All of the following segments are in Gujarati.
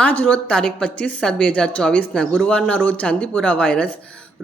આજ રોજ તારીખ પચીસ સાત બે હજાર ચોવીસના ગુરુવારના રોજ ચાંદીપુરા વાયરસ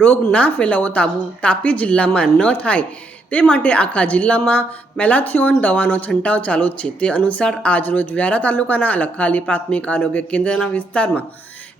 રોગ ના ફેલાવો તાબુ તાપી જિલ્લામાં ન થાય તે માટે આખા જિલ્લામાં મેલાથિયોન દવાનો છંટાવ ચાલુ છે. તે અનુસાર આજ રોજ વ્યારા તાલુકાના લખાલી પ્રાથમિક આરોગ્ય કેન્દ્રના વિસ્તારમાં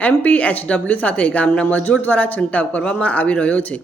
એમપીએચડબલ્યુ સાથે ગામના મજૂર દ્વારા છંટાવ કરવામાં આવી રહ્યો છે.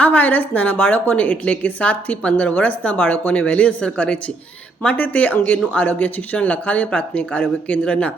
આ વાયરસ નાના બાળકોને એટલે કે સાતથી પંદર વર્ષના બાળકોને વહેલી અસર કરે છે. માટે તે અંગેનું આરોગ્ય શિક્ષણ લખાલી પ્રાથમિક આરોગ્ય કેન્દ્રના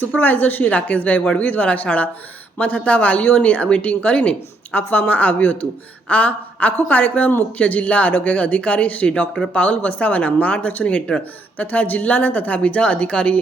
સુપરવાઇઝર શ્રી રાકેશભાઈ વડવી દ્વારા શાળામાં થતા વાલીઓની મિટિંગ કરીને આપવામાં આવ્યું હતું. આ આખો કાર્યક્રમ મુખ્ય જિલ્લા આરોગ્ય અધિકારી શ્રી ડૉક્ટર પાઉલ વસાવાના માર્ગદર્શન હેઠળ તથા જિલ્લાના તથા બીજા અધિકારી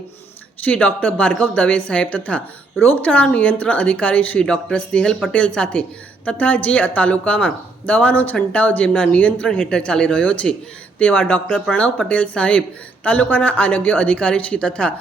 શ્રી ડૉક્ટર ભાર્ગવ દવે સાહેબ તથા રોગચાળા નિયંત્રણ અધિકારી શ્રી ડૉક્ટર સ્નેહલ પટેલ સાથે તથા જે તાલુકામાં દવાનો છંટાવ જેમના નિયંત્રણ હેઠળ ચાલી રહ્યો છે તેવા ડૉક્ટર પ્રણવ પટેલ સાહેબ, તાલુકાના આરોગ્ય અધિકારી શ્રી તથા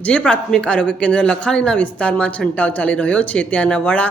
જે પ્રાથમિક આરોગ્ય કેન્દ્ર લખાણીના વિસ્તારમાં છંટાવ ચાલી રહ્યો છે, ત્યાંના વડા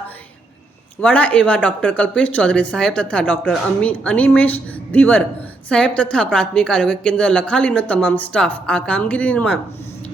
વડા એવા ડૉક્ટર કલ્પેશ ચૌધરી સાહેબ તથા ડૉક્ટર અમી અનિમેશ ધીવર સાહેબ તથા પ્રાથમિક આરોગ્ય કેન્દ્ર લખાલીનો તમામ સ્ટાફ આ કામગીરીમાં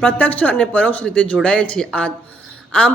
પ્રત્યક્ષ અને પરોક્ષ રીતે જોડાયેલ છે. આ આમ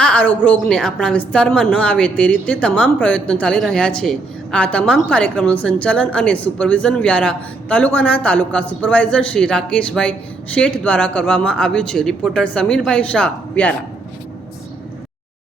આ આરોગ રોગને આપણા વિસ્તારમાં ન આવે તે રીતે તમામ પ્રયત્નો ચાલી રહ્યા છે. આ તમામ કાર્યક્રમનું સંચાલન અને સુપરવિઝન વ્યારા તાલુકાના તાલુકા સુપરવાઇઝર શ્રી રાકેશભાઈ શેઠ દ્વારા કરવામાં આવ્યું છે. રિપોર્ટર સમીરભાઈ શાહ, વ્યારા.